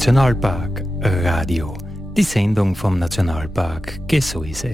Nationalpark Radio, die Sendung vom Nationalpark Gesäuse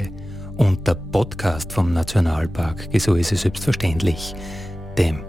und der Podcast vom Nationalpark Gesäuse selbstverständlich, dem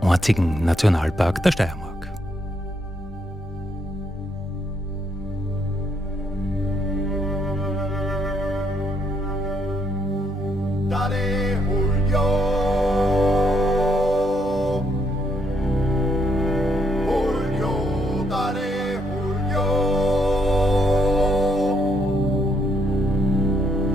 einzigen Nationalpark der Steiermark.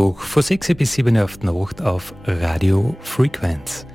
Mittwoch von 6 bis 7 auf die Nacht auf Radio Frequenz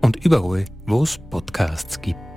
und überall, wo es Podcasts gibt.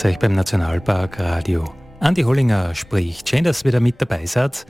Grüß euch beim Nationalpark Radio. Andi Hollinger spricht. Schön, dass ihr wieder mit dabei seid.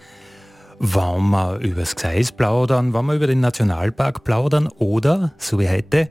Wollen wir über das Gseis plaudern, wollen wir über den Nationalpark plaudern oder, so wie heute,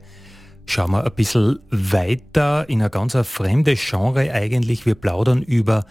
schauen wir ein bisschen weiter in ein ganz fremdes Genre eigentlich. Wir plaudern über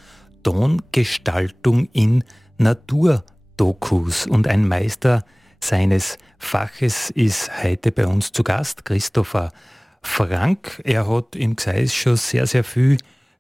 Tongestaltung in Naturdokus und ein Meister seines Faches ist heute bei uns zu Gast, Christopher Frank, er hat im Gseis schon sehr, sehr viel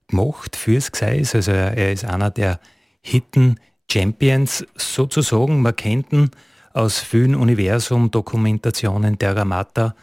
gemacht fürs Gseis. Also er ist einer der Hidden Champions sozusagen. Man kennt ihn aus vielen Universum-Dokumentationen, der Ramata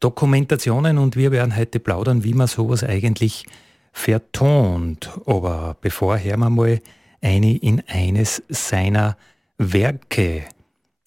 Dokumentationen und wir werden heute plaudern, wie man sowas eigentlich vertont. Aber bevor hören wir mal eine in eines seiner Werke.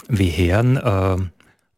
Wir hören äh,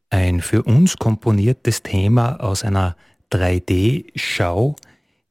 ein für uns komponiertes Thema aus einer 3D-Schau.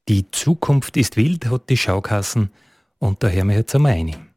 Die Zukunft ist wild, hat die Schaukassen und da hören wir jetzt einmal rein.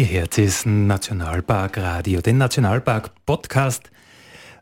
Ihr Herz ist Nationalpark Radio, den Nationalpark Podcast.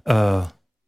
Äh,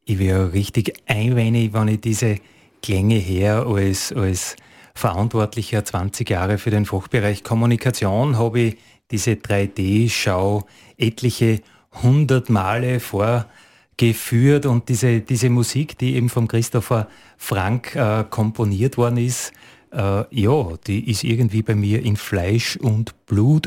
ich wäre richtig einweinig, wenn ich diese Klänge her als, als Verantwortlicher 20 Jahre für den Fachbereich Kommunikation habe ich diese 3D-Schau etliche hundert Male vorgeführt und diese, diese Musik, die eben von Christopher Frank äh, komponiert worden ist, äh, ja, die ist irgendwie bei mir in Fleisch und Blut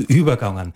übergangen.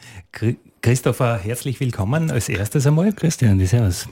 Christopher, herzlich willkommen als erstes einmal. Christian, servus.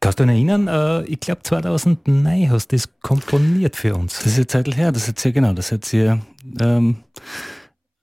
Kannst du dich erinnern, äh, ich glaube 2009 hast du das komponiert für uns. Das ist eine Zeit her, das hat sie genau, das hat sie ähm,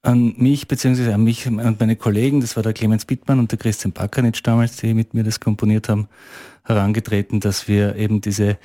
an mich beziehungsweise an mich und meine Kollegen, das war der Clemens Bittmann und der Christian Bakanitsch damals, die mit mir das komponiert haben, herangetreten, dass wir eben diese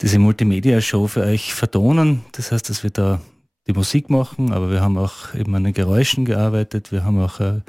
diese Multimedia-Show für euch vertonen. Das heißt, dass wir da die Musik machen, aber wir haben auch eben an den Geräuschen gearbeitet. Wir haben auch äh,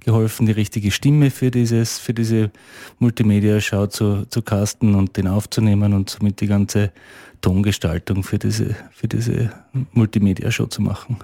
geholfen, die richtige Stimme für dieses, für diese Multimedia-Show zu, zu casten und den aufzunehmen und somit die ganze Tongestaltung für diese, für diese Multimedia-Show zu machen.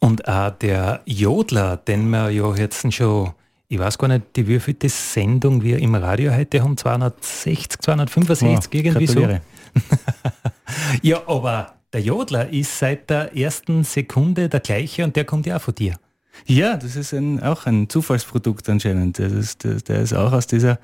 Und auch der Jodler, den wir ja jetzt schon, ich weiß gar nicht, die wievielte Sendung wir im Radio heute haben, 260, 265, oh, irgendwie so. ja, aber der Jodler ist seit der ersten Sekunde der gleiche und der kommt ja auch von dir. Ja, das ist ein, auch ein Zufallsprodukt anscheinend. Das ist, der, der, ist auch aus dieser,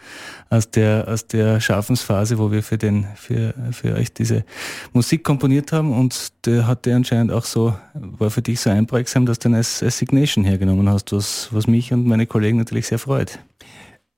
aus der, aus der Schaffensphase, wo wir für den, für, für euch diese Musik komponiert haben und der hat der anscheinend auch so, war für dich so einprägsam, dass du dann als, als Signation hergenommen hast, was, was mich und meine Kollegen natürlich sehr freut.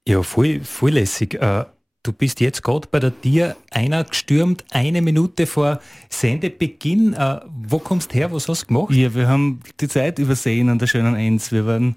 Ja, voll, voll lässig. Äh, Du bist jetzt gerade bei der Tier einer gestürmt, eine Minute vor Sendebeginn. Äh, wo kommst du her? Was hast du gemacht? Ja, wir haben die Zeit übersehen an der schönen Enz. Wir waren,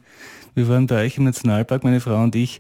wir waren bei euch im Nationalpark, meine Frau und ich.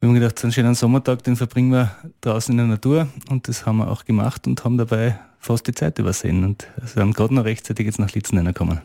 Wir haben gedacht, so einen schönen Sommertag, den verbringen wir draußen in der Natur. Und das haben wir auch gemacht und haben dabei fast die Zeit übersehen. Und also haben gerade noch rechtzeitig jetzt nach Litzen kommen.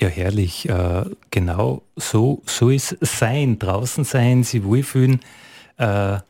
Ja, herrlich. Äh, genau so soll es sein. Draußen sein, sie wohlfühlen. Äh,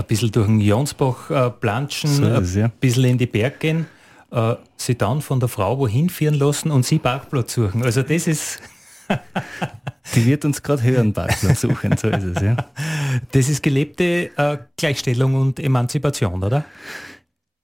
ein bisschen durch den Jonsbach äh, planschen, so ein ja. bisschen in die Berg gehen, äh, sie dann von der Frau wohin führen lassen und sie Parkplatz suchen. Also das ist... die wird uns gerade hören, Parkplatz suchen, so ist es, ja. Das ist gelebte äh, Gleichstellung und Emanzipation, oder?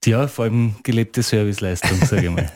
Ja, vor allem gelebte Serviceleistung, sage ich mal.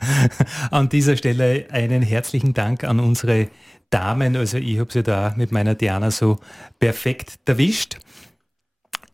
an dieser Stelle einen herzlichen Dank an unsere Damen. Also ich habe sie da mit meiner Diana so perfekt erwischt.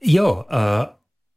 Ja, äh,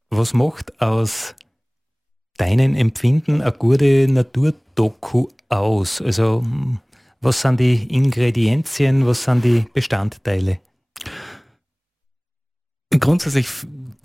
was macht aus deinen Empfinden eine gute Naturdoku aus? Also was sind die Ingredienzien, was sind die Bestandteile? Grundsätzlich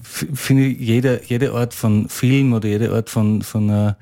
finde ich jede, jede Art von Film oder jede Art von, von äh,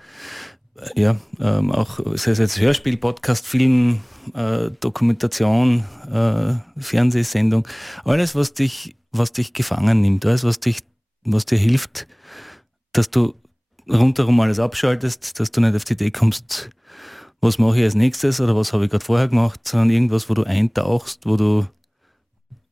ja, ähm, auch sei es jetzt Hörspiel, Podcast, Film, äh, Dokumentation, äh, Fernsehsendung, alles, was dich was dich gefangen nimmt, alles, was, dich, was dir hilft, dass du rundherum alles abschaltest, dass du nicht auf die Idee kommst, was mache ich als nächstes oder was habe ich gerade vorher gemacht, sondern irgendwas, wo du eintauchst, wo du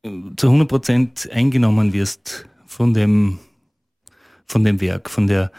äh, zu 100% eingenommen wirst von dem, von dem Werk, von der,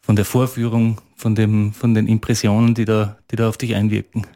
von der Vorführung, von, dem, von den Impressionen, die da, die da auf dich einwirken.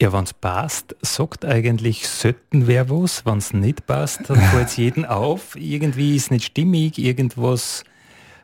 Ja, wenn es passt, sagt eigentlich selten wer was. Wenn es nicht passt, dann fällt es jeden auf. Irgendwie ist nicht stimmig, irgendwas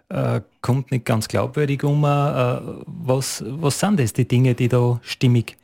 äh, kommt nicht ganz glaubwürdig um. Äh, was, was sind das, die Dinge, die da stimmig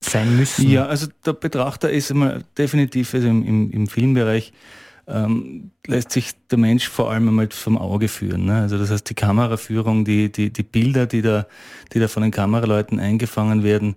sein müssen? Ja, also der Betrachter ist immer definitiv also im, im, im Filmbereich ähm, lässt sich der Mensch vor allem einmal vom Auge führen. Ne? Also das heißt, die Kameraführung, die, die, die Bilder, die da, die da von den Kameraleuten eingefangen werden,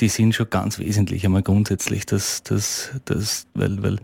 die sind schon ganz wesentlich einmal grundsätzlich, dass, dass, dass, weil, weil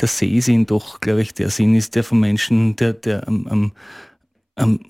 der Sehsinn doch, glaube ich, der Sinn ist, der vom Menschen, der, der am, am, am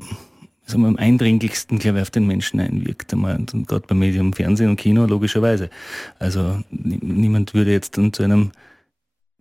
wir, am eindringlichsten, glaube ich, auf den Menschen einwirkt. Und gerade beim Medium Fernsehen und Kino logischerweise. Also niemand würde jetzt dann zu einem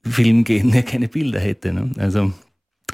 Film gehen, der keine Bilder hätte. Ne? Also,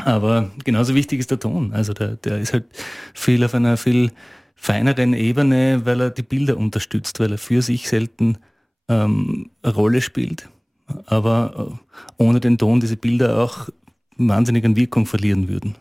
aber genauso wichtig ist der Ton. Also der, der ist halt viel auf einer viel feineren Ebene, weil er die Bilder unterstützt, weil er für sich selten ähm, eine Rolle spielt. Aber äh, ohne den Ton diese Bilder auch wahnsinnig an Wirkung verlieren würden.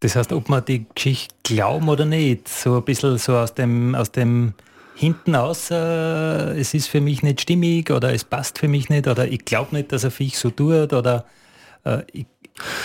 Das heißt, ob man die Geschichte glauben oder nicht, so ein bisschen so aus dem, aus dem hinten aus, äh, es ist für mich nicht stimmig oder es passt für mich nicht oder ich glaube nicht, dass er Viech so tut oder äh, ich,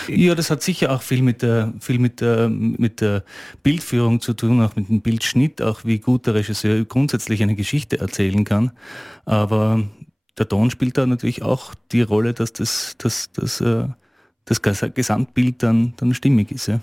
ja, das hat sicher auch viel mit der, viel mit der, mit der Bildführung zu tun, auch mit dem Bildschnitt, auch wie gut der Regisseur grundsätzlich eine Geschichte erzählen kann. Aber der Ton spielt da natürlich auch die Rolle, dass das, dass, äh, das Gesamtbild dann, dann stimmig ist. Ja.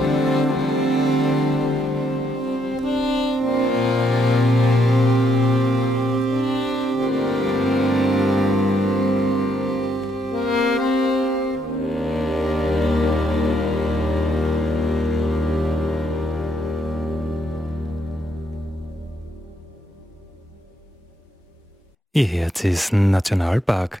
Ihr Herz ist Nationalpark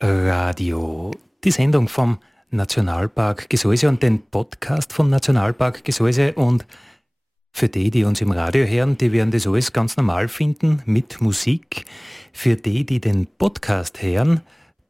Radio. Die Sendung vom Nationalpark Gesäuse und den Podcast vom Nationalpark Gesäuse und für die, die uns im Radio hören, die werden das alles ganz normal finden mit Musik. Für die, die den Podcast hören,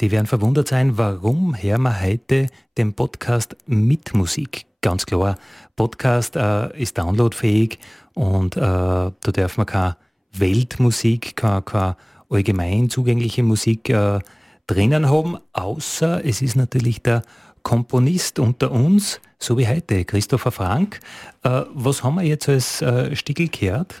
die werden verwundert sein, warum hören wir heute den Podcast mit Musik. Ganz klar, Podcast äh, ist downloadfähig und äh, da darf man keine Weltmusik, keine, keine allgemein zugängliche Musik äh, drinnen haben, außer es ist natürlich der Komponist unter uns, so wie heute, Christopher Frank. Äh, was haben wir jetzt als äh, Stickel gehört?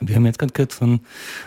Wir haben jetzt gerade gehört von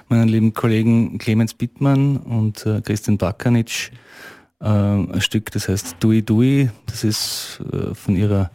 meinen lieben Kollegen Clemens Bittmann und äh, Christian Bakanitsch äh, ein Stück, das heißt Dui Dui. Das ist äh, von ihrer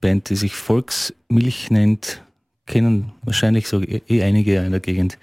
Band, die sich Volksmilch nennt. Kennen wahrscheinlich so eh, eh einige in der Gegend.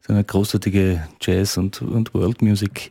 Ist eine großartige Jazz- und, und World Music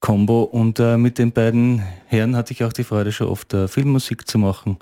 Combo. Und äh, mit den beiden Herren hatte ich auch die Freude, schon oft äh, Filmmusik zu machen.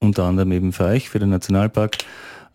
Unter anderem eben für euch, für den Nationalpark.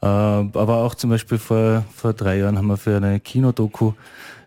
Äh, aber auch zum Beispiel vor, vor drei Jahren haben wir für eine Kinodoku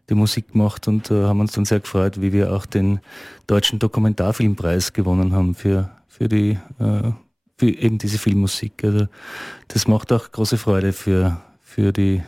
die Musik gemacht und äh, haben uns dann sehr gefreut, wie wir auch den deutschen Dokumentarfilmpreis gewonnen haben für, für die äh, für eben diese Filmmusik. Also das macht auch große Freude für, für die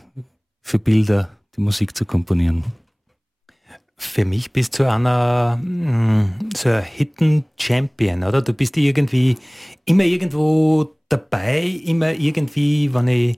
für Bilder die Musik zu komponieren. Für mich bist du einer mm, so ein Hidden Champion, oder? Du bist irgendwie immer irgendwo dabei, immer irgendwie, wenn ich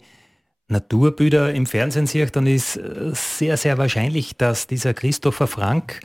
Naturbilder im Fernsehen sehe, dann ist äh, sehr, sehr wahrscheinlich, dass dieser Christopher Frank,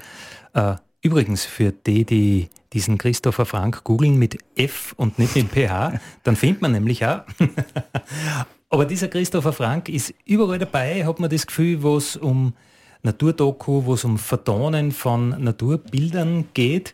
äh, übrigens für die, die diesen Christopher Frank googeln mit F und nicht mit PH, dann findet man nämlich auch. Aber dieser Christopher Frank ist überall dabei, hat man das Gefühl, wo es um Naturdoku, wo es um Vertonen von Naturbildern geht.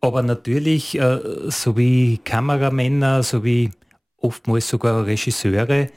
Aber natürlich, äh, so wie Kameramänner, so wie oftmals sogar Regisseure,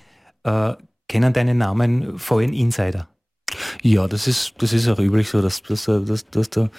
äh, kennen deinen Namen vor allem Insider. Ja, das ist, das ist auch üblich so, dass, dass, dass, dass da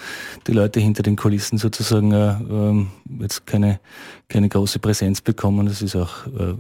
die Leute hinter den Kulissen sozusagen äh, ähm, jetzt keine, keine große Präsenz bekommen. Das ist auch äh,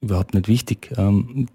überhaupt nicht wichtig. Ähm,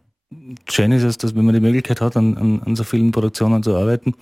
schön ist es, dass wenn man die Möglichkeit hat, an, an, an so vielen Produktionen zu arbeiten,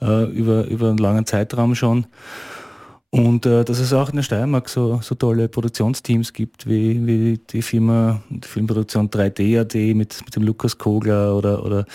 äh, über, über einen langen Zeitraum schon, und äh, dass es auch in der Steiermark so, so tolle Produktionsteams gibt, wie, wie die Firma, die Filmproduktion 3D.at mit, mit dem Lukas Kogler oder, oder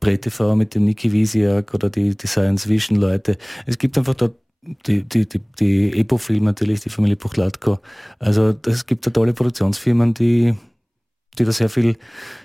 BreTV mit dem Niki Wiesiak oder die, die Science Vision Leute. Es gibt einfach dort die, die, die, die Epo-Film natürlich, die Familie Buchlatko. Also es gibt da tolle Produktionsfirmen, die, die da sehr viel,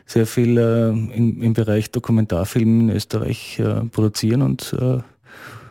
sehr viel äh, im, im Bereich Dokumentarfilm in Österreich äh, produzieren und, äh,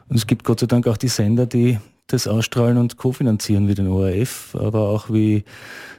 und es gibt Gott sei Dank auch die Sender, die, das ausstrahlen und kofinanzieren wie den ORF, aber auch wie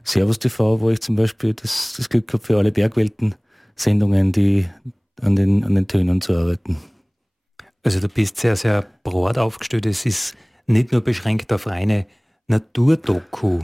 Servus TV, wo ich zum Beispiel das, das Glück habe, für alle Bergwelten-Sendungen, die an den, an den Tönen zu arbeiten. Also du bist sehr, sehr breit aufgestellt. Es ist nicht nur beschränkt auf reine Naturdoku.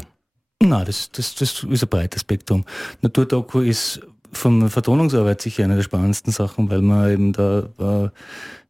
Nein, das, das, das ist ein breites Spektrum. Naturdoku ist von der Vertonungsarbeit sicher eine der spannendsten Sachen, weil man eben da äh,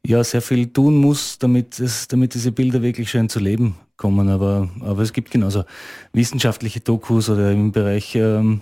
ja sehr viel tun muss, damit, es, damit diese Bilder wirklich schön zu leben kommen. Aber, aber es gibt genauso wissenschaftliche Dokus oder im Bereich ähm,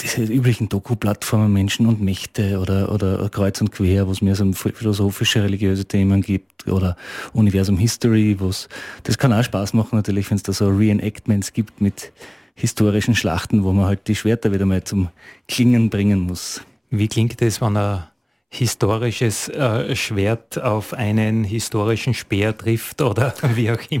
diese üblichen Doku-Plattformen Menschen und Mächte oder, oder Kreuz und Quer, wo es mehr so philosophische, religiöse Themen gibt oder Universum History, wo es, das kann auch Spaß machen natürlich, wenn es da so Reenactments gibt mit historischen Schlachten, wo man halt die Schwerter wieder mal zum Klingen bringen muss. Wie klingt es, wenn er historisches äh, Schwert auf einen historischen Speer trifft oder wie auch immer.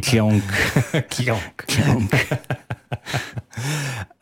Klonk. Klonk. Klonk.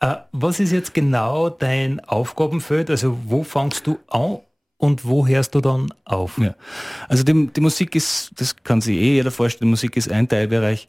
äh, was ist jetzt genau dein Aufgabenfeld? Also wo fangst du an und wo hörst du dann auf? Ja. Also die, die Musik ist, das kann sich eh jeder vorstellen, Musik ist ein Teilbereich,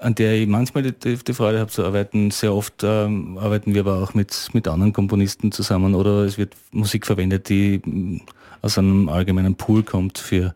an der ich manchmal die, die Freude habe zu arbeiten. Sehr oft ähm, arbeiten wir aber auch mit, mit anderen Komponisten zusammen oder es wird Musik verwendet, die aus einem allgemeinen Pool kommt für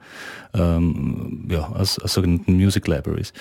ähm, ja, aus, aus sogenannten Music Libraries.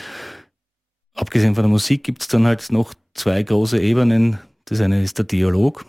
Abgesehen von der Musik gibt es dann halt noch zwei große Ebenen. Das eine ist der Dialog.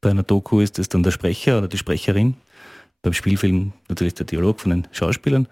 Bei einer Doku ist es dann der Sprecher oder die Sprecherin. Beim Spielfilm natürlich der Dialog von den Schauspielern.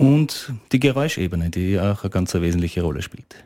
Und die Geräuschebene, die auch eine ganz wesentliche Rolle spielt.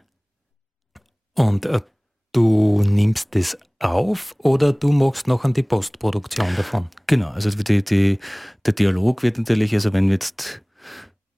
Und äh, du nimmst das auf oder du machst noch an die Postproduktion davon? Genau, also die, die, der Dialog wird natürlich, also wenn jetzt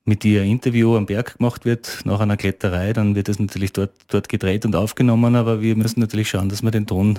mit dir ein Interview am Berg gemacht wird, nach einer Kletterei, dann wird es natürlich dort, dort gedreht und aufgenommen, aber wir müssen natürlich schauen, dass wir den Ton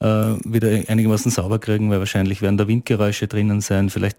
äh, wieder einigermaßen sauber kriegen, weil wahrscheinlich werden da Windgeräusche drinnen sein. Vielleicht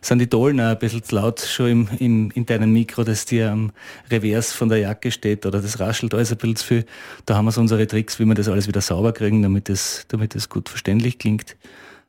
sind die Dollen auch ein bisschen zu laut schon im, im, in deinem Mikro, das dir am Revers von der Jacke steht oder das raschelt alles ein bisschen zu viel. Da haben wir so unsere Tricks, wie wir das alles wieder sauber kriegen, damit es, damit es gut verständlich klingt.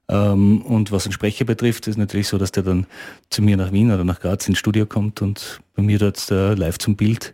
Ähm, und was den Sprecher betrifft, ist natürlich so, dass der dann zu mir nach Wien oder nach Graz ins Studio kommt und bei mir dort äh, live zum Bild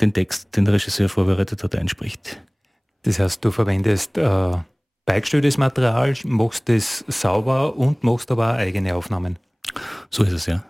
den Text, den der Regisseur vorbereitet hat, einspricht. Das heißt, du verwendest äh, beigestelltes Material, machst es sauber und machst aber auch eigene Aufnahmen. So ist es, ja.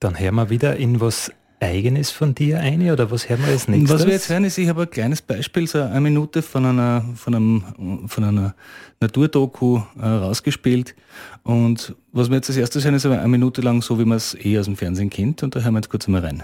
Dann hören wir wieder in was Eigenes von dir ein oder was hören wir als nächstes? Was wir jetzt hören ist, ich habe ein kleines Beispiel, so eine Minute von einer, von einem, von einer Naturdoku äh, rausgespielt und was wir jetzt als erstes hören ist eine Minute lang so, wie man es eh aus dem Fernsehen kennt und da hören wir jetzt kurz mal rein.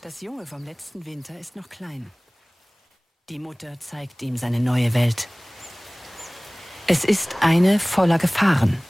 Das Junge vom letzten Winter ist noch klein. Die Mutter zeigt ihm seine neue Welt. Es ist eine voller Gefahren.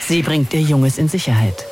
Sie bringt ihr Junges in Sicherheit.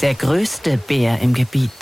Der größte Bär im Gebiet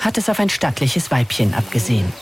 hat es auf ein stattliches Weibchen abgesehen.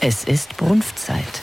Es ist Brunftzeit.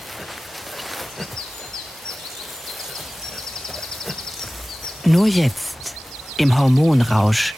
Nur jetzt, im Hormonrausch,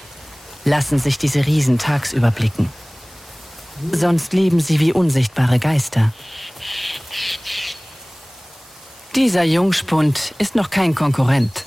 lassen sich diese Riesen tagsüber blicken. Sonst leben sie wie unsichtbare Geister. Dieser Jungspund ist noch kein Konkurrent.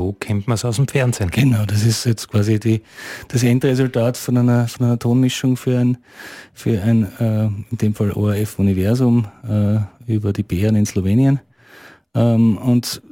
so kennt man es aus dem Fernsehen. Genau, das ist jetzt quasi die, das Endresultat von einer, von einer Tonmischung für ein, für ein äh, in dem Fall ORF-Universum äh, über die Bären in Slowenien. Ähm, und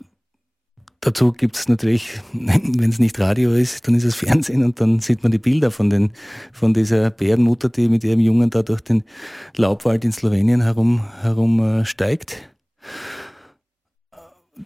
dazu gibt es natürlich, wenn es nicht Radio ist, dann ist es Fernsehen und dann sieht man die Bilder von, den, von dieser Bärenmutter, die mit ihrem Jungen da durch den Laubwald in Slowenien herum, herum äh,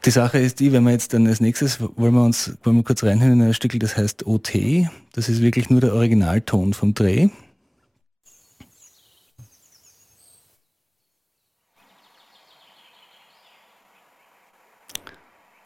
die Sache ist die, wenn wir jetzt dann als nächstes, wollen wir uns wollen wir kurz reinhören in ein Stück, das heißt OT. Das ist wirklich nur der Originalton vom Dreh.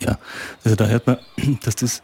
Ja, also da hört man, dass das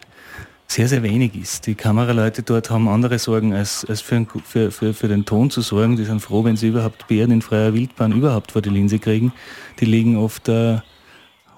sehr, sehr wenig ist. Die Kameraleute dort haben andere Sorgen, als, als für, für, für, für den Ton zu sorgen. Die sind froh, wenn sie überhaupt Bären in freier Wildbahn überhaupt vor die Linse kriegen. Die liegen oft äh,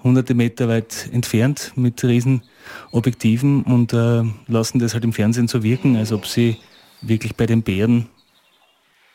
hunderte Meter weit entfernt mit riesen Objektiven und äh, lassen das halt im Fernsehen so wirken, als ob sie wirklich bei den Bären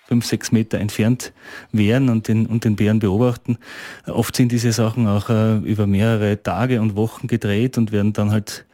fünf, sechs Meter entfernt wären und den, und den Bären beobachten. Oft sind diese Sachen auch äh, über mehrere Tage und Wochen gedreht und werden dann halt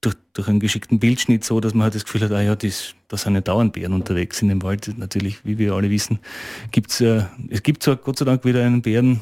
durch, durch einen geschickten Bildschnitt so, dass man halt das Gefühl hat, ah ja, das, da sind ja dauernd Bären unterwegs in dem Wald. Natürlich, wie wir alle wissen, gibt's, äh, es gibt zwar Gott sei Dank wieder einen Bären,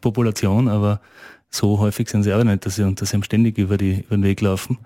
Population, aber so häufig sind sie auch nicht, dass sie, dass sie ständig über, die, über den Weg laufen.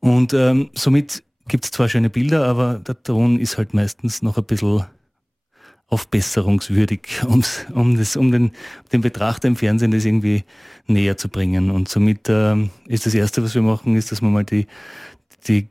Und ähm, somit gibt es zwar schöne Bilder, aber der Ton ist halt meistens noch ein bisschen aufbesserungswürdig, um's, um, das, um den, den Betrachter im Fernsehen das irgendwie näher zu bringen. Und somit ähm, ist das Erste, was wir machen, ist, dass wir mal die, die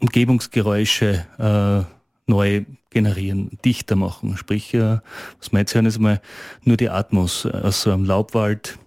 Umgebungsgeräusche äh, neu generieren, dichter machen. Sprich, äh, was wir jetzt hören, ist mal nur die Atmos aus so einem Laubwald,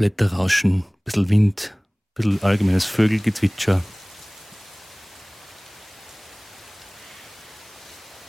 Blätterrauschen, ein bisschen Wind, ein bisschen allgemeines Vögelgezwitscher.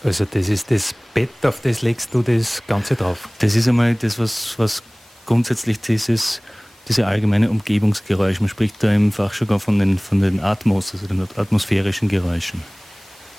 Also das ist das Bett, auf das legst du das Ganze drauf? Das ist einmal das, was, was grundsätzlich dieses, diese allgemeine Umgebungsgeräusch, man spricht da im Fachjargon von den, von den Atmos, also den atmosphärischen Geräuschen.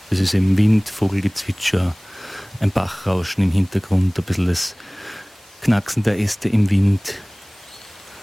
Das ist eben Wind, Vogelgezwitscher, ein Bachrauschen im Hintergrund, ein bisschen das Knacksen der Äste im Wind.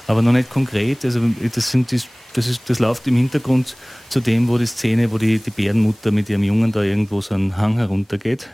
Aber noch nicht konkret. Also das, sind das, ist, das läuft im Hintergrund zu dem, wo die Szene, wo die, die Bärenmutter mit ihrem Jungen da irgendwo so einen Hang heruntergeht.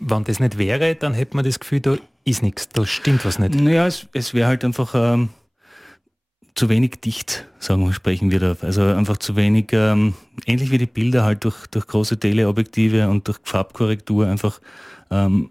Wenn das nicht wäre, dann hätte man das Gefühl, da ist nichts, da stimmt was nicht. Naja, es, es wäre halt einfach ähm, zu wenig dicht, sagen wir, sprechen wir da. Also einfach zu wenig, ähm, ähnlich wie die Bilder halt durch, durch große Teleobjektive und durch Farbkorrektur einfach, ähm,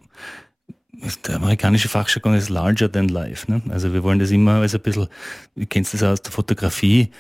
der amerikanische Fachjargon ist larger than life. Ne? Also wir wollen das immer als ein bisschen, du kennst das aus der Fotografie,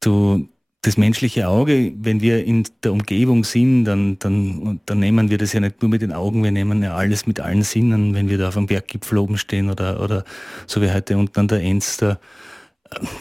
du, das menschliche Auge, wenn wir in der Umgebung sind, dann, dann, dann nehmen wir das ja nicht nur mit den Augen, wir nehmen ja alles mit allen Sinnen, wenn wir da auf einem Berggipfel oben stehen oder, oder so wie heute unten an der da,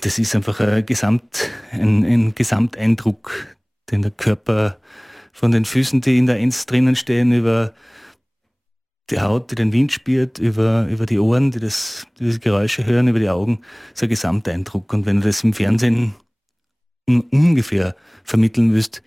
das ist einfach ein, Gesamt, ein, ein Gesamteindruck, den der Körper von den Füßen, die in der Enz drinnen stehen, über die Haut, die den Wind spürt, über, über die Ohren, die, das, die diese Geräusche hören, über die Augen, so ein Gesamteindruck. Und wenn du das im Fernsehen ungefähr vermitteln willst,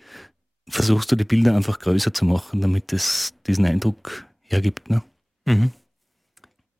versuchst du die Bilder einfach größer zu machen, damit es diesen Eindruck hergibt. Ne? Mhm.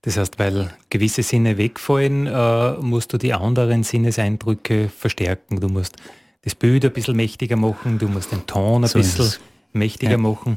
Das heißt, weil gewisse Sinne wegfallen, äh, musst du die anderen Sinneseindrücke verstärken. Du musst das Bild ein bisschen mächtiger machen, du musst den Ton ein so bisschen mächtiger ja. machen,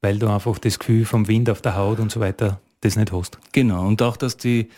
weil du einfach das Gefühl vom Wind auf der Haut und so weiter das nicht hast. Genau, und auch, dass die,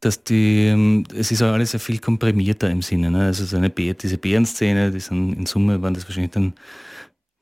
dass die, ähm, es ist alles sehr viel komprimierter im Sinne. Ne? Also so eine Bär, diese Bärenszene, die sind in Summe waren das wahrscheinlich dann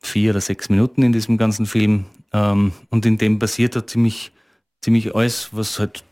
vier oder sechs Minuten in diesem ganzen Film. Ähm, und in dem passiert da ziemlich, ziemlich alles, was halt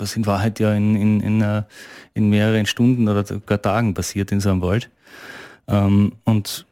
was in Wahrheit ja in, in, in, uh, in mehreren Stunden oder gar Tagen passiert in so einem Wald. Ähm, und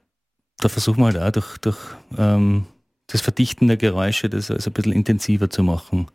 da versuchen wir halt auch durch, durch ähm, das Verdichten der Geräusche das also ein bisschen intensiver zu machen.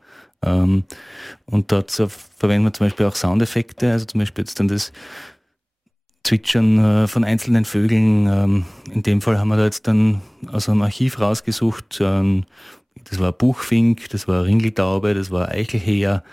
Ähm, und dazu verwenden wir zum Beispiel auch Soundeffekte, also zum Beispiel jetzt dann das Zwitschern äh, von einzelnen Vögeln. Ähm, in dem Fall haben wir da jetzt dann aus einem Archiv rausgesucht, ähm, das war Buchfink, das war Ringeltaube, das war Eichelheer,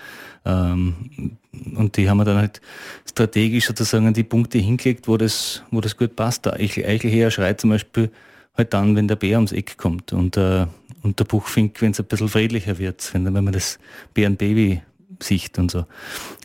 ähm, und die haben wir dann halt strategisch sozusagen an die Punkte hingelegt, wo das, wo das gut passt. Der Eichel, Eichelheer schreit zum Beispiel halt dann, wenn der Bär ums Eck kommt und, äh, und der Buchfink, wenn es ein bisschen friedlicher wird, wenn, wenn man das Bärenbaby sieht und so.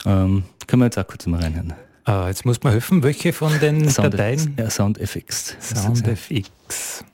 Ähm, können wir jetzt auch kurz mal reinhören. Ah, jetzt muss man helfen, welche von den Sound Dateien? Ja, SoundFX. SoundFX.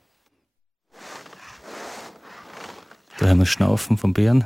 Da haben wir Schnaufen vom Bären.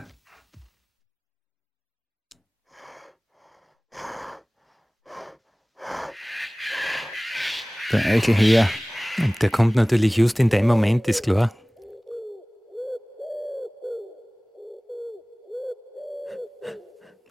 Der Eichel her. Und der kommt natürlich just in dem Moment, ist klar.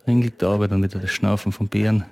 Ringeltaube, dann wieder das Schnaufen von Bären.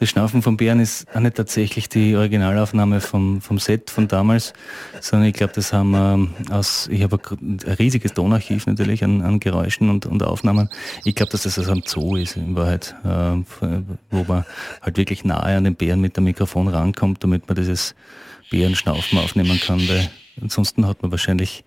Das Schnaufen von Bären ist auch nicht tatsächlich die Originalaufnahme vom, vom Set von damals, sondern ich glaube, das haben wir aus, ich habe ein riesiges Tonarchiv natürlich an, an Geräuschen und, und Aufnahmen. Ich glaube, dass das aus einem Zoo ist in Wahrheit, äh, wo man halt wirklich nahe an den Bären mit dem Mikrofon rankommt, damit man dieses Bärenschnaufen aufnehmen kann, weil ansonsten hat man wahrscheinlich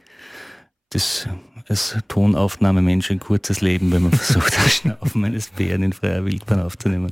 das als Tonaufnahmemensch ein kurzes Leben, wenn man versucht, das Schnaufen eines Bären in freier Wildbahn aufzunehmen.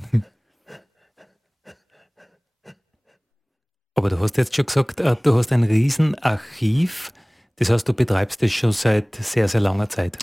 Aber du hast jetzt schon gesagt, äh, du hast ein Riesenarchiv. Das heißt, du betreibst das schon seit sehr, sehr langer Zeit.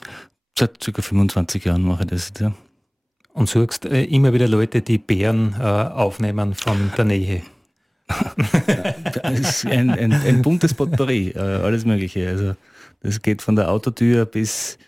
Seit ca. 25 Jahren mache ich das, ja. Und suchst äh, immer wieder Leute, die Bären äh, aufnehmen von der Nähe. ein, ein, ein buntes Potpourri, äh, alles Mögliche. Also das geht von der Autotür bis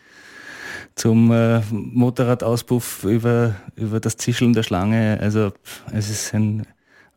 zum äh, Motorradauspuff über, über das Zischeln der Schlange. Also es ist ein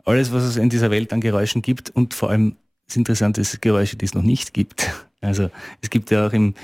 alles, was es in dieser Welt an Geräuschen gibt und vor allem das Interessante ist Geräusche, die es noch nicht gibt. Also es gibt ja auch im,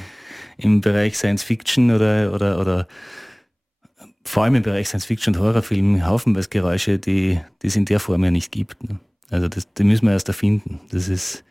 im Bereich Science Fiction oder, oder, oder vor allem im Bereich Science Fiction und Horrorfilmen haufenweise Geräusche, die, die es in der Form ja nicht gibt. Ne? Also das, die müssen wir erst erfinden. Das ist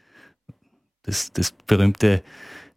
das, das berühmte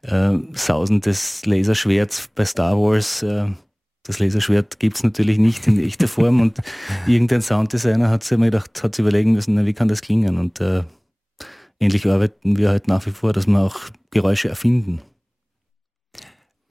äh, Sausen des Laserschwerts bei Star Wars. Äh, das Laserschwert gibt es natürlich nicht in echter Form und irgendein Sounddesigner hat sich gedacht, hat sich überlegen müssen, na, wie kann das klingen? Und äh, ähnlich arbeiten wir halt nach wie vor, dass wir auch Geräusche erfinden.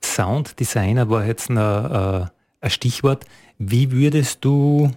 Sounddesigner war jetzt ein, äh, ein Stichwort. Wie würdest du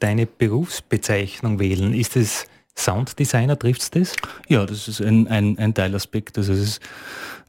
deine Berufsbezeichnung wählen? Ist es Sounddesigner, trifft es das? Ja, das ist ein, ein, ein Teilaspekt. Also es ist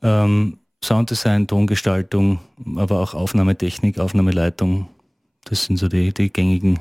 ähm, Sounddesign, Tongestaltung, aber auch Aufnahmetechnik, Aufnahmeleitung. Das sind so die, die gängigen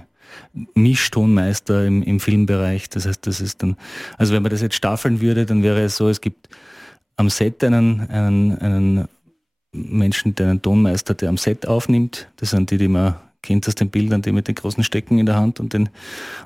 Mischtonmeister im, im Filmbereich. Das heißt, das ist dann, also wenn man das jetzt staffeln würde, dann wäre es so, es gibt am Set einen, einen, einen Menschen, der einen Tonmeister, der am Set aufnimmt. Das sind die, die man kennt aus den Bildern, die mit den großen Stecken in der Hand und den,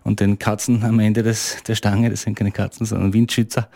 und den Katzen am Ende des, der Stange. Das sind keine Katzen, sondern Windschützer.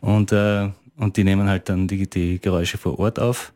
Und äh, und die nehmen halt dann die, die Geräusche vor Ort auf.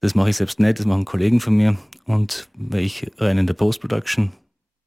Das mache ich selbst nicht, das machen Kollegen von mir. Und weil ich rein in der Post-Production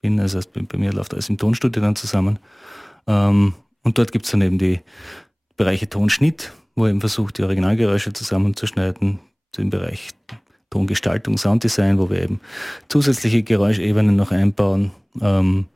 bin, also bei mir läuft alles im Tonstudio dann zusammen. Ähm, und dort gibt es dann eben die Bereiche Tonschnitt, wo eben versucht, die Originalgeräusche zusammenzuschneiden, den Bereich Tongestaltung, Sounddesign, wo wir eben zusätzliche Geräuschebenen noch einbauen, ähm,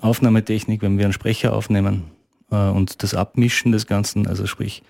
Aufnahmetechnik, wenn wir einen Sprecher aufnehmen äh, und das Abmischen des Ganzen, also sprich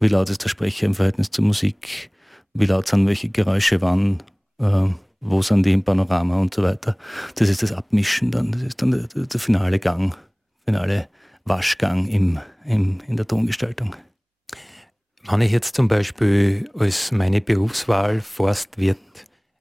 wie laut ist der Sprecher im Verhältnis zur Musik, wie laut sind welche Geräusche wann, äh, wo sind die im Panorama und so weiter. Das ist das Abmischen dann, das ist dann der, der finale Gang, finale Waschgang im, im, in der Tongestaltung. Wenn ich jetzt zum Beispiel als meine Berufswahl Forstwirt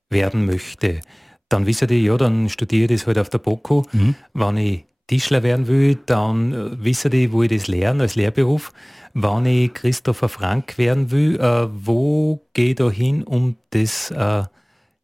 werden möchte, dann wisst ihr, ja, dann studiere ich das halt auf der BOKU. Mhm. Wenn ich Tischler werden will, dann äh, wissen die, wo ich das lerne als Lehrberuf. Wenn ich Christopher Frank werden will, äh, wo gehe ich da hin, um das äh,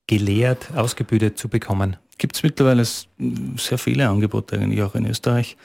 gelehrt, ausgebildet zu bekommen? Gibt es mittlerweile sehr viele Angebote eigentlich auch in Österreich.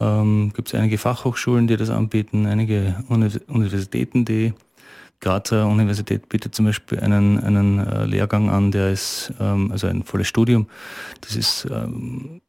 Ähm, Gibt es einige Fachhochschulen, die das anbieten, einige Universitäten, die Grazer Universität bietet zum Beispiel einen, einen äh, Lehrgang an, der ist ähm, also ein volles Studium. Das ist ähm,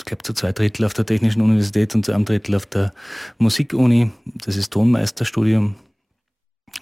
ich glaube zu zwei Drittel auf der Technischen Universität und zu einem Drittel auf der Musikuni. Das ist Tonmeisterstudium.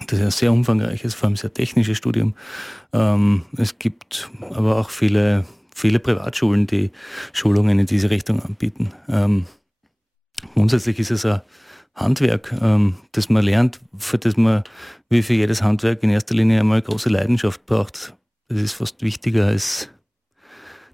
Das ist ein sehr umfangreiches, vor allem sehr technisches Studium. Ähm, es gibt aber auch viele, viele Privatschulen, die Schulungen in diese Richtung anbieten. Ähm, grundsätzlich ist es ein Handwerk, ähm, das man lernt, für das man wie für jedes Handwerk in erster Linie einmal große Leidenschaft braucht. Das ist fast wichtiger als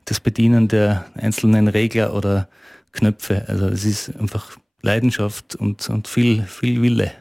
das Bedienen der einzelnen Regler oder Knöpfe. Also es ist einfach Leidenschaft und, und viel, viel Wille.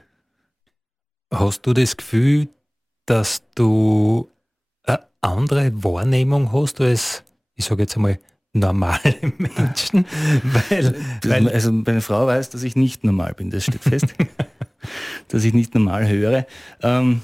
Hast du das Gefühl, dass du eine andere Wahrnehmung hast als, ich sage jetzt einmal, normale Menschen? weil, weil also meine Frau weiß, dass ich nicht normal bin, das steht fest. dass ich nicht normal höre. Ähm,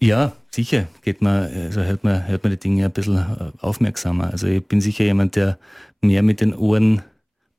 ja, sicher geht man, also hört man, hört man die Dinge ein bisschen äh, aufmerksamer. Also ich bin sicher jemand, der mehr mit den Ohren,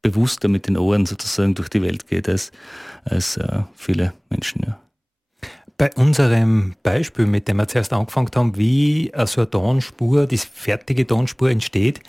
bewusster mit den Ohren sozusagen durch die Welt geht als, als äh, viele Menschen, ja. Bei unserem Beispiel, mit dem wir zuerst angefangen haben, wie so eine Tonspur, die fertige Tonspur entsteht,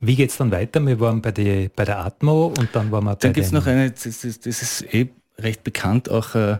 wie geht es dann weiter? Wir waren bei, die, bei der Atmo und dann waren wir dann bei Dann gibt es noch eine, das ist, das ist eh recht bekannt auch äh,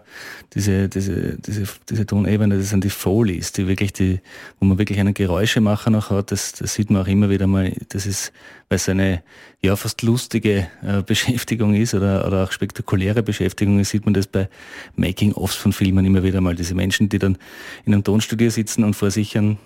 diese, diese, diese, diese Tonebene, das sind die Folies, die wirklich die, wo man wirklich einen Geräuschemacher noch hat, das, das sieht man auch immer wieder mal, das ist, weil es eine ja fast lustige äh, Beschäftigung ist oder, oder auch spektakuläre Beschäftigung ist, sieht man das bei Making-ofs von Filmen immer wieder mal, diese Menschen, die dann in einem Tonstudio sitzen und vor sich einen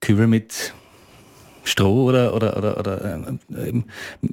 Kübel mit Stroh oder, oder, oder, oder äh,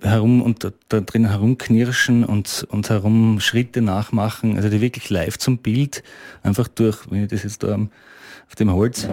herum und da, da, drin herumknirschen und, und herum Schritte nachmachen, also die wirklich live zum Bild, einfach durch, wenn ich das jetzt da auf dem Holz,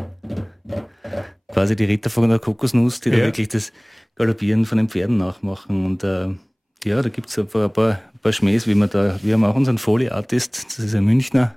quasi die Ritter von der Kokosnuss, die ja. da wirklich das Galoppieren von den Pferden nachmachen und äh, ja, da gibt es ein paar, ein paar, ein paar Schmähs, wie man da, wir haben auch unseren Foley-Artist, das ist ein Münchner,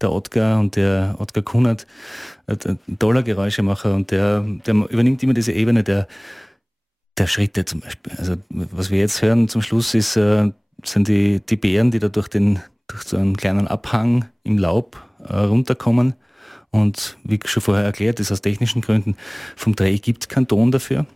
der Ottgar und der Ottgar Kunert, ein toller Geräuschemacher und der, der übernimmt immer diese Ebene der, der Schritte zum Beispiel. Also was wir jetzt hören zum Schluss ist, äh, sind die, die Bären, die da durch, den, durch so einen kleinen Abhang im Laub äh, runterkommen. Und wie schon vorher erklärt, ist aus technischen Gründen vom Dreh gibt es keinen Ton dafür.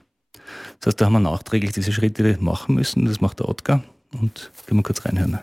Das heißt, da haben wir nachträglich diese Schritte machen müssen. Das macht der Ottgar. Und können wir kurz reinhören.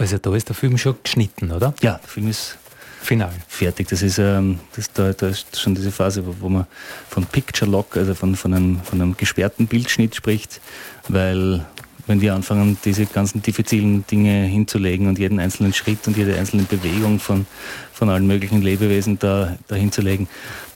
Also da ist der Film schon geschnitten, oder? Ja, der Film ist final fertig. Das ist, ähm, das, da, da ist schon diese Phase, wo, wo man von Picture Lock, also von, von, einem, von einem gesperrten Bildschnitt spricht, weil wenn wir anfangen, diese ganzen diffizilen Dinge hinzulegen und jeden einzelnen Schritt und jede einzelne Bewegung von, von allen möglichen Lebewesen da, da hinzulegen,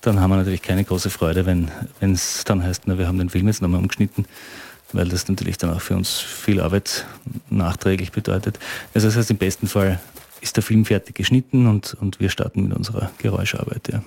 dann haben wir natürlich keine große Freude, wenn es dann heißt, na, wir haben den Film jetzt nochmal umgeschnitten weil das natürlich dann auch für uns viel Arbeit nachträglich bedeutet. Also das heißt, im besten Fall ist der Film fertig geschnitten und, und wir starten mit unserer Geräuscharbeit. Ja.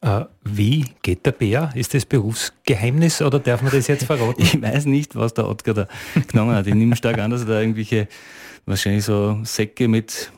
Äh, wie geht der Bär? Ist das Berufsgeheimnis oder darf man das jetzt verraten? ich weiß nicht, was der Ottgar da genommen hat. Ich nehme stark an, dass er da irgendwelche, wahrscheinlich so Säcke mit,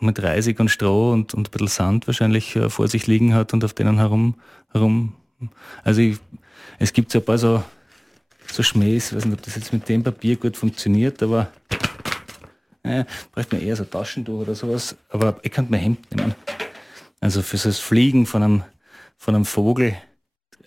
mit Reisig und Stroh und, und ein bisschen Sand wahrscheinlich äh, vor sich liegen hat und auf denen herum, herum also ich, es gibt so ein paar so so Schmähs. Ich weiß nicht, ob das jetzt mit dem Papier gut funktioniert, aber äh, braucht man eher so Taschentuch oder sowas. Aber ich könnte mein Hemd nehmen. Also für so das Fliegen von einem, von einem Vogel.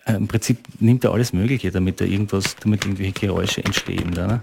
Äh, Im Prinzip nimmt er alles Mögliche, damit da irgendwas, damit irgendwelche Geräusche entstehen. Da, ne?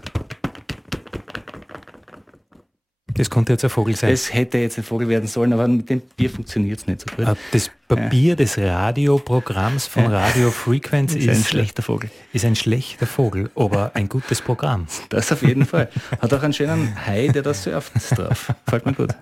Das konnte jetzt ein Vogel sein. Es hätte jetzt ein Vogel werden sollen, aber mit dem Bier funktioniert es nicht so gut. Ah, das Papier ja. des Radioprogramms von ja. Radio Frequency ist, ist, ein schlechter Vogel. Ist ein schlechter Vogel, aber ein gutes Programm. Das auf jeden Fall. Hat auch einen schönen Hai, der das surft drauf. Fällt mir gut.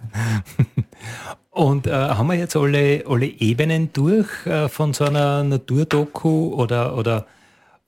Und äh, haben wir jetzt alle, alle Ebenen durch äh, von so einer Naturdoku oder, oder,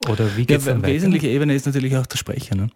oder wie geht's ja, Eine wesentliche Ebene ist natürlich auch der Sprecher. Ne?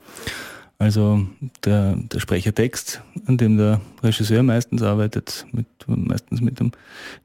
Also der, der Sprechertext, an dem der Regisseur meistens arbeitet, mit, meistens mit dem,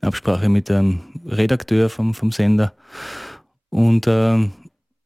in Absprache mit dem Redakteur vom, vom Sender. Und, äh,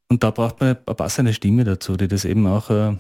und da braucht man eine passende Stimme dazu, die das eben auch äh,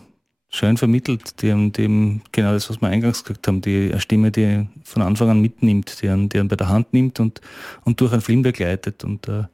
schön vermittelt, die, die genau das, was wir eingangs gesagt haben, die eine Stimme, die von Anfang an mitnimmt, die einen, die einen bei der Hand nimmt und, und durch einen Film begleitet. Und äh,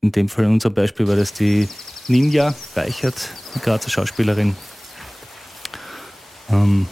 in dem Fall in unserem Beispiel war das die Ninja Beichert, die Grazer Schauspielerin. Ähm,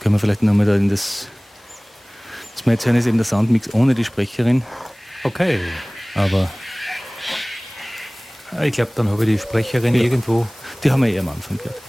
können wir vielleicht nochmal da in das. Das wir jetzt hören, ist eben der Soundmix ohne die Sprecherin. Okay. Aber. Ich glaube, dann habe ich die Sprecherin ja, irgendwo. Die haben wir eh am Anfang gehört.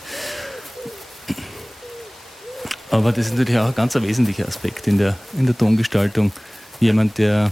Aber das ist natürlich auch ein ganz wesentlicher Aspekt in der, in der Tongestaltung. Jemand, der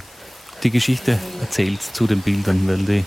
die Geschichte erzählt zu den Bildern, weil die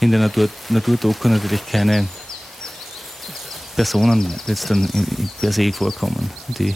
in der Natur, Naturdoku natürlich keine Personen jetzt dann per se vorkommen, die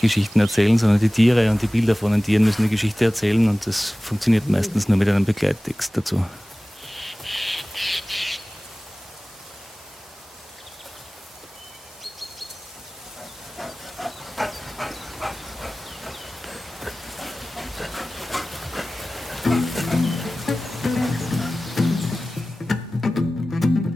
Geschichten erzählen, sondern die Tiere und die Bilder von den Tieren müssen die Geschichte erzählen und das funktioniert meistens nur mit einem Begleittext dazu.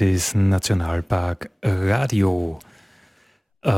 Ist Nationalpark Radio. Äh,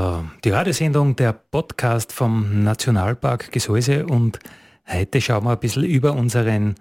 die Radiosendung, der Podcast vom Nationalpark Gesäuse und heute schauen wir ein bisschen über unseren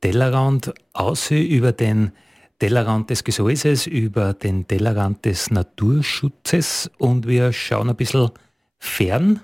Tellerrand aus, über den Tellerrand des Gesäuses, über den Tellerrand des Naturschutzes und wir schauen ein bisschen fern,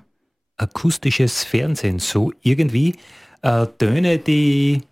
akustisches Fernsehen, so irgendwie äh, Töne, die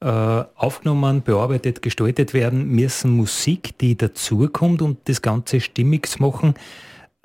aufgenommen, bearbeitet, gestaltet werden, müssen Musik, die dazukommt und das Ganze stimmig zu machen.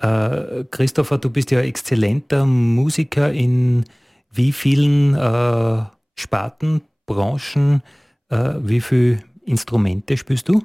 Äh, Christopher, du bist ja exzellenter Musiker in wie vielen äh, Sparten, Branchen, äh, wie viele Instrumente spielst du?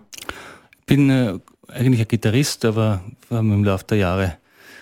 Ich bin äh, eigentlich ein Gitarrist, aber im Laufe der Jahre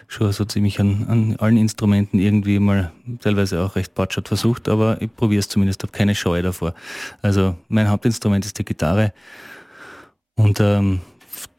schon so ziemlich an, an allen Instrumenten irgendwie mal teilweise auch recht patschert versucht, aber ich probiere es zumindest, habe keine Scheu davor. Also mein Hauptinstrument ist die Gitarre und ähm,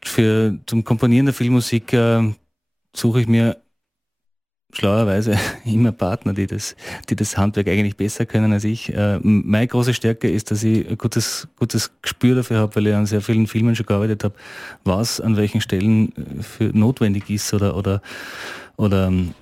für zum Komponieren der Filmmusik äh, suche ich mir schlauerweise immer Partner, die das, die das Handwerk eigentlich besser können als ich. Äh, meine große Stärke ist, dass ich ein gutes, gutes Gespür dafür habe, weil ich an sehr vielen Filmen schon gearbeitet habe, was an welchen Stellen äh, für notwendig ist oder, oder, oder ähm,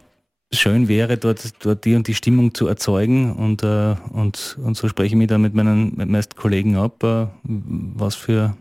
schön wäre, dort, dort die und die Stimmung zu erzeugen und, äh, und, und so spreche ich mich da mit meinen mit meisten Kollegen ab, was für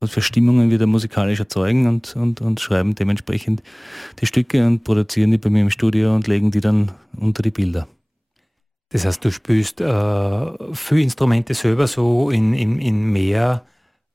was für Stimmungen wir da musikalisch erzeugen und, und, und schreiben dementsprechend die Stücke und produzieren die bei mir im Studio und legen die dann unter die Bilder. Das heißt, du spielst äh, für Instrumente selber so in, in, in mehr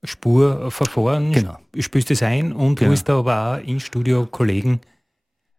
Spurverfahren, genau. spielst es ein und genau. holst da aber auch in Studio Kollegen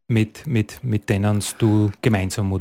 mit, mit, mit denen du gemeinsam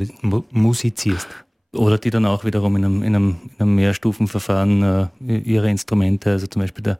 musizierst. Oder die dann auch wiederum in einem, in einem, in einem Mehrstufenverfahren äh, ihre Instrumente, also zum Beispiel der,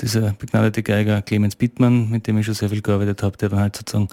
dieser begnadete Geiger Clemens Bittmann, mit dem ich schon sehr viel gearbeitet habe, der dann halt sozusagen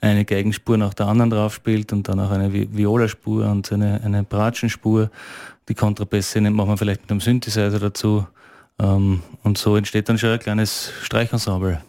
eine Geigenspur nach der anderen drauf spielt und dann auch eine Viola-Spur und eine, eine Bratschenspur. Die Kontrapässe nimmt man vielleicht mit einem Synthesizer dazu. Ähm, und so entsteht dann schon ein kleines Streichensemble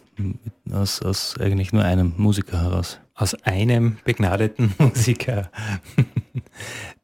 aus, aus eigentlich nur einem Musiker heraus. Aus einem begnadeten Musiker.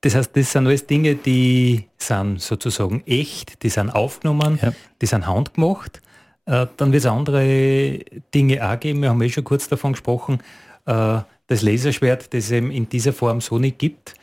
Das heißt, das sind alles Dinge, die sind sozusagen echt, die sind aufgenommen, ja. die sind handgemacht. Äh, dann wird es andere Dinge auch geben. Wir haben eh schon kurz davon gesprochen, äh, das Laserschwert, das es eben in dieser Form so nicht gibt.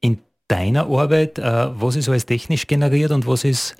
In deiner Arbeit, äh, was ist alles technisch generiert und was ist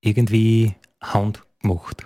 irgendwie handgemacht?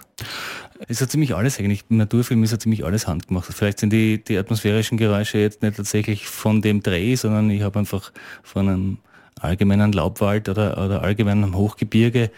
Es hat ziemlich alles eigentlich. Im Naturfilm ist ja ziemlich alles handgemacht. Vielleicht sind die, die atmosphärischen Geräusche jetzt nicht tatsächlich von dem Dreh, sondern ich habe einfach von einem allgemeinen Laubwald oder, oder allgemeinen Hochgebirge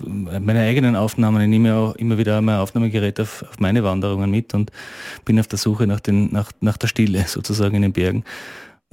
meine eigenen Aufnahmen. Ich nehme auch immer wieder mein Aufnahmegerät auf, auf meine Wanderungen mit und bin auf der Suche nach, den, nach, nach der Stille sozusagen in den Bergen.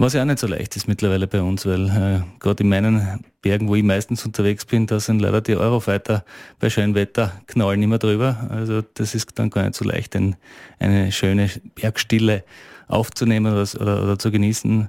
Was ja auch nicht so leicht ist mittlerweile bei uns, weil äh, gerade in meinen Bergen, wo ich meistens unterwegs bin, da sind leider die Eurofighter bei schönem Wetter knallen immer drüber. Also das ist dann gar nicht so leicht, ein, eine schöne Bergstille aufzunehmen oder, oder, oder zu genießen.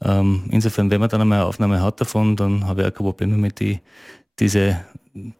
Ähm, insofern, wenn man dann einmal eine Aufnahme hat davon, dann habe ich auch kein Problem damit, die, diese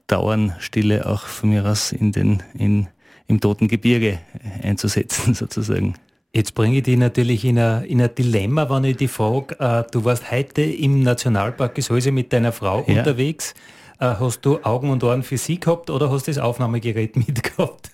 Dauernstille auch von mir aus in den, in, im toten Gebirge einzusetzen, sozusagen. Jetzt bringe ich dich natürlich in ein, in ein Dilemma, wenn ich dich frage, äh, du warst heute im Nationalpark Gesäuse mit deiner Frau ja. unterwegs. Äh, hast du Augen und Ohren für sie gehabt oder hast du das Aufnahmegerät mitgehabt?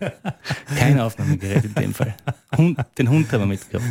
Kein Aufnahmegerät in dem Fall. Hund, den Hund haben wir mitgehabt.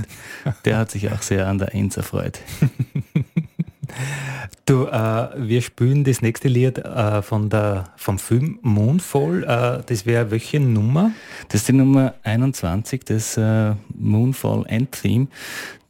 Der hat sich auch sehr an der Eins erfreut. Du, äh, wir spielen das nächste Lied äh, von der, vom Film Moonfall. Äh, das wäre welche Nummer? Das ist die Nummer 21, das äh, Moonfall Endtheme.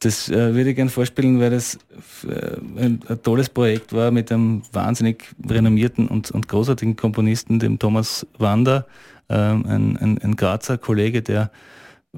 Das äh, würde ich gerne vorspielen, weil das äh, ein, ein, tolles Projekt war mit einem wahnsinnig renommierten und, und großartigen Komponisten, dem Thomas Wander, ähm, ein, ein, ein Grazer Kollege, der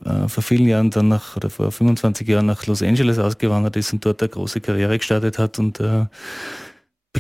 äh, vor vielen Jahren dann nach, oder vor 25 Jahren nach Los Angeles ausgewandert ist und dort eine große Karriere gestartet hat. Und äh,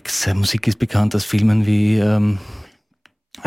seine Musik ist bekannt aus Filmen wie ähm,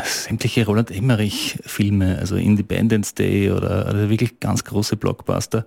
sämtliche Roland Emmerich-Filme, also Independence Day oder also wirklich ganz große Blockbuster.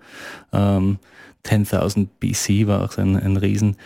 Ähm, 10.000 BC war auch ein, ein riesen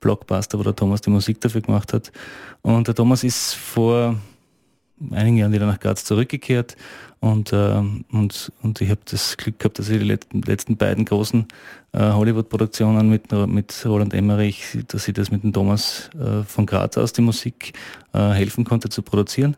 Blockbuster, wo der Thomas die Musik dafür gemacht hat. Und der Thomas ist vor einigen Jahren wieder nach Graz zurückgekehrt und, äh, und, und ich habe das Glück gehabt, dass ich die letzten, letzten beiden großen äh, Hollywood-Produktionen mit, mit Roland Emmerich, dass ich das mit dem Thomas äh, von Graz aus die Musik äh, helfen konnte zu produzieren.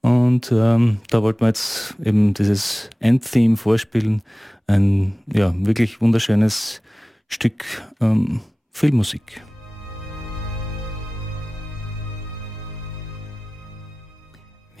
Und ähm, da wollten wir jetzt eben dieses Endtheme vorspielen. Ein ja, wirklich wunderschönes Stück ähm, Filmmusik.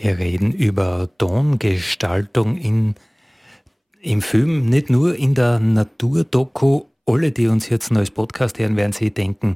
Wir reden über Tongestaltung in, im Film, nicht nur in der Naturdoku. Alle, die uns jetzt noch als Podcast hören, werden sich denken,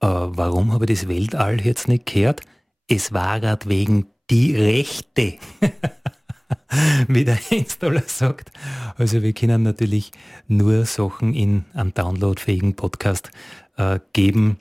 äh, warum habe ich das Weltall jetzt nicht gehört? Es war gerade wegen die Rechte, wie der Installer sagt. Also wir können natürlich nur Sachen in einem downloadfähigen Podcast äh, geben,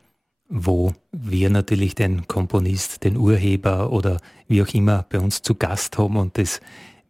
wo wir natürlich den Komponist, den Urheber oder wie auch immer bei uns zu Gast haben und das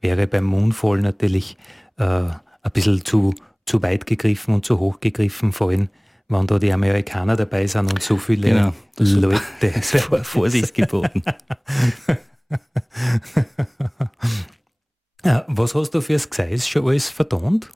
wäre beim Moonfall natürlich äh, ein bisschen zu, zu weit gegriffen und zu hoch gegriffen, vor allem wenn da die Amerikaner dabei sind und so viele genau, Leute. Das war Vorsicht geboten. was hast du fürs Gseis schon alles vertont?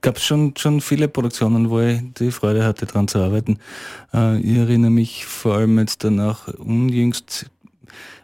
Gab es schon, schon viele Produktionen, wo ich die Freude hatte, daran zu arbeiten. Äh, ich erinnere mich vor allem jetzt danach unjüngst,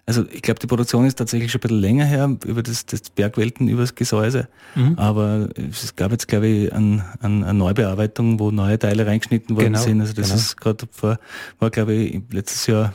also ich glaube, die Produktion ist tatsächlich schon ein bisschen länger her, über das, das Bergwelten, über das Gesäuse. Mhm. Aber es gab jetzt, glaube ich, an, an eine Neubearbeitung, wo neue Teile reingeschnitten worden genau, sind. Also das genau. ist gerade vor, war, glaube ich, letztes Jahr.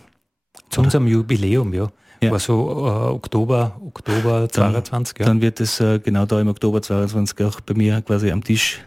Zu unserem Jubiläum, ja. Ja. War so äh, Oktober, Oktober dann, 22, ja. Dann wird es äh, genau da im Oktober 22 auch bei mir quasi am Tisch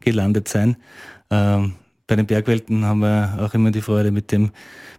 gelandet sein. Ähm, bei den Bergwelten haben wir auch immer die Freude mit dem,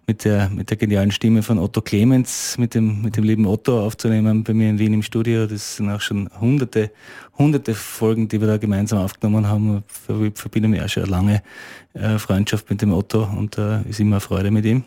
mit der, mit der genialen Stimme von Otto Clemens, mit dem, mit dem lieben Otto aufzunehmen bei mir in Wien im Studio. Das sind auch schon hunderte, hunderte Folgen, die wir da gemeinsam aufgenommen haben. Ich verbinde mir auch schon eine lange äh, Freundschaft mit dem Otto und äh, ist immer eine Freude mit ihm.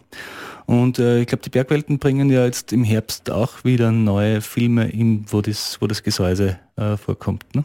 Und äh, ich glaube, die Bergwelten bringen ja jetzt im Herbst auch wieder neue Filme, in, wo, das, wo das Gesäuse äh, vorkommt. Ne?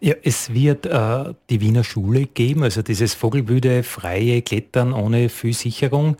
Ja, es wird äh, die Wiener Schule geben, also dieses vogelwüde, freie Klettern ohne viel Sicherung.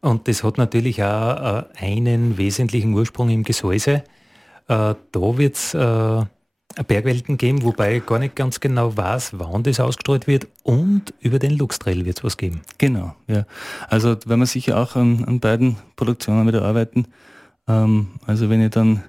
Und das hat natürlich auch äh, einen wesentlichen Ursprung im Gesäuse. Äh, da wird es Bergwelten geben, wobei ich gar nicht ganz genau weiß, wann das ausgestrahlt wird und über den Luxtrail wird es was geben. Genau, ja. Also wenn wir sicher auch an, an beiden Produktionen wieder arbeiten. Ähm, also wenn ihr dann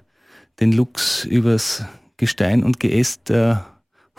den Lux übers Gestein und Geäst äh,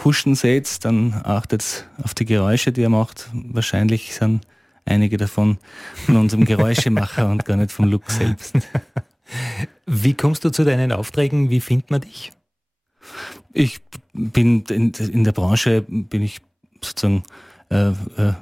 huschen seht, dann achtet auf die Geräusche, die er macht. Wahrscheinlich sind einige davon von unserem Geräuschemacher und gar nicht vom Lux selbst. Wie kommst du zu deinen Aufträgen? Wie findet man dich? Ich bin in, in der Branche, bin ich sozusagen, äh, äh,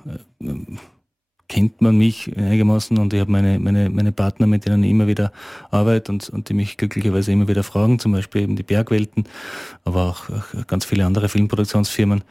kennt man mich einigermaßen und ich habe meine, meine, meine Partner, mit denen ich immer wieder arbeite und, und die mich glücklicherweise immer wieder fragen, zum Beispiel eben die Bergwelten, aber auch, auch ganz viele andere Filmproduktionsfirmen.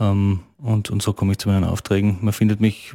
Ähm, und, und so komme ich zu meinen Aufträgen. Man findet mich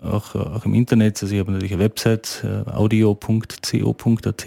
auch, auch im Internet, also ich habe natürlich eine Website, äh, audio.co.at.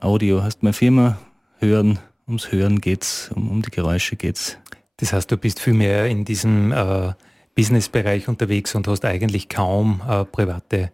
Audio heißt meine Firma, hören ums Hören geht's, um, um die Geräusche geht's. Das heißt, du bist viel mehr in diesem äh, Businessbereich unterwegs und hast eigentlich kaum äh, private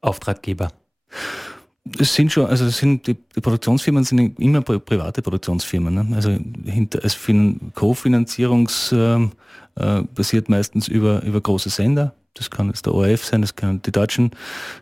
Auftraggeber. Es sind schon, also sind die, die, Produktionsfirmen sind immer private Produktionsfirmen. Ne? Also hinter, als Co-Finanzierungs äh, äh, passiert meistens über, über große Sender. Das kann jetzt der ORF sein, das können die deutschen,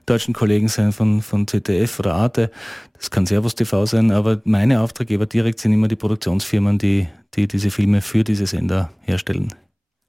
deutschen Kollegen sein von, von ZDF oder Arte, das kann Servus TV sein, aber meine Auftraggeber direkt sind immer die Produktionsfirmen, die, die diese Filme für diese Sender herstellen.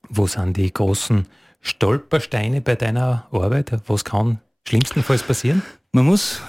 Wo sind die großen Stolpersteine bei deiner Arbeit? Was kann schlimmstenfalls passieren? Man muss,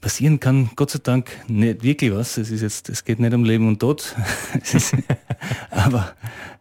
passieren kann Gott sei Dank nicht wirklich was. Es ist jetzt, es geht nicht um Leben und Tod. aber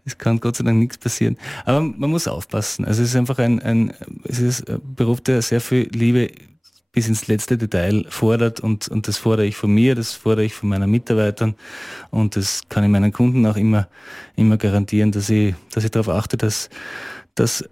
es kann Gott sei Dank nichts passieren. Aber man muss aufpassen. Also es ist einfach ein, ein es ist ein Beruf, der sehr viel Liebe bis ins letzte Detail fordert und, und das fordere ich von mir, das fordere ich von meinen Mitarbeitern und das kann ich meinen Kunden auch immer, immer garantieren, dass ich, dass ich darauf achte, dass, dass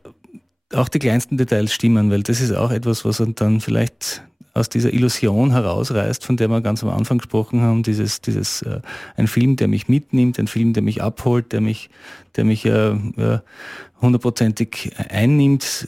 auch die kleinsten Details stimmen, weil das ist auch etwas, was dann vielleicht aus dieser Illusion herausreißt, von der wir ganz am Anfang gesprochen haben, dieses, dieses äh, ein Film, der mich mitnimmt, ein Film, der mich abholt, der mich, der mich äh, hundertprozentig äh, einnimmt,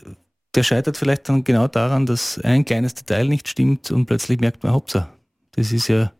der scheitert vielleicht dann genau daran, dass ein kleines Detail nicht stimmt und plötzlich merkt man, hoppsa, das ist ja,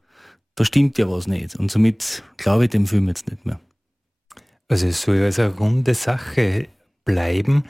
da stimmt ja was nicht. Und somit glaube ich dem Film jetzt nicht mehr. Also es soll also eine runde Sache bleiben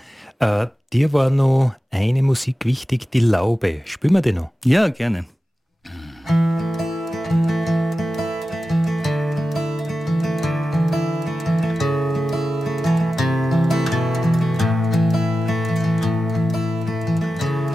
dir war noch eine Musik wichtig, die Laube. Spielen wir die noch? Ja, gerne.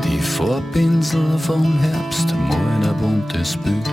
Die Vorpinsel vom Herbst, moin ein buntes Bild.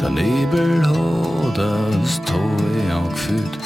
Der Nebel hat das Tor angefüllt.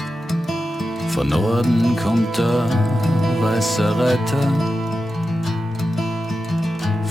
Von Norden kommt der weiße Reiter,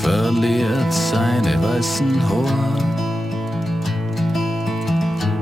verliert seine weißen Haare.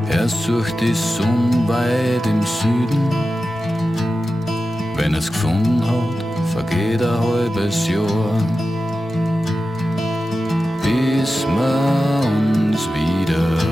Er sucht die Sonne weit im Süden. Wenn es gefunden hat, vergeht ein halbes Jahr. Bis wir uns wiedersehen.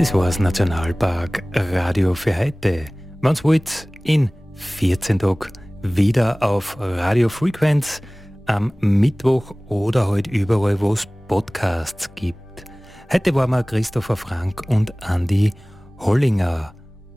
Das war das Nationalpark Radio für heute. Ihr wollt, in 14 Tagen wieder auf Radio Frequenz am Mittwoch oder heute halt überall, wo es Podcasts gibt. Heute waren wir Christopher Frank und Andy Hollinger.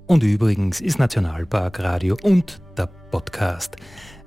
Und übrigens ist Nationalpark Radio und der Podcast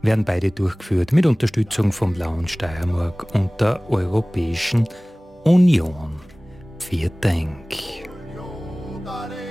werden beide durchgeführt mit Unterstützung vom Lauen Steiermark und der Europäischen Union. Vielen Dank. everybody.